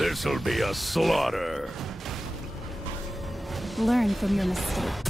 This'll be a slaughter. Learn from your mistakes.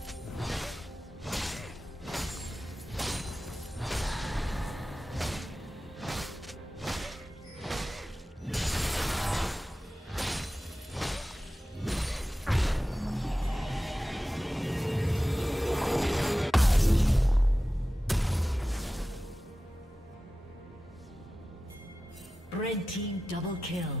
Team double kill.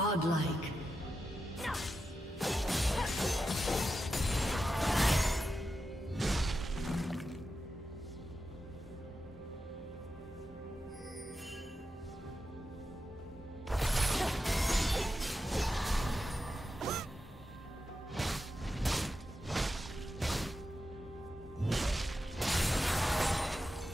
Godlike.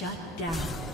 Red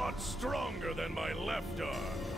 lot stronger than my left arm.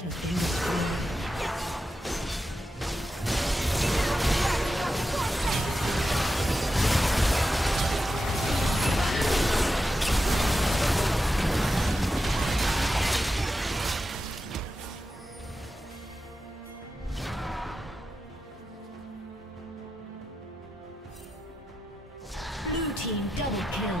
team double kill.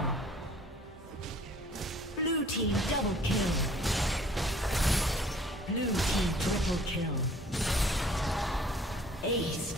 Blue team double kill. Blue team triple kill. Ace.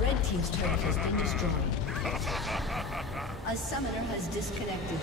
Red team's turret has been destroyed. A summoner has disconnected.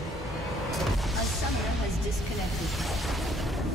A summoner has disconnected.